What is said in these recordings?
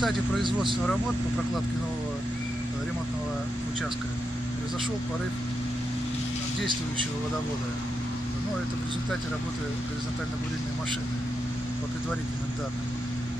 результате производства работ по прокладке нового э, ремонтного участка произошел порыв действующего водовода. Но это в результате работы горизонтально-бурильной машины по предварительным данным.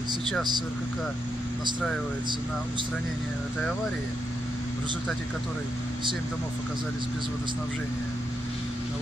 Сейчас РКК настраивается на устранение этой аварии, в результате которой 7 домов оказались без водоснабжения.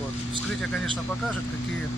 Вот. Вскрытие, конечно, покажет, какие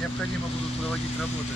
необходимо будут проводить работы,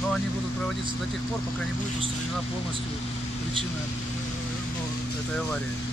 но они будут проводиться до тех пор, пока не будет устранена полностью причина э, ну, этой аварии.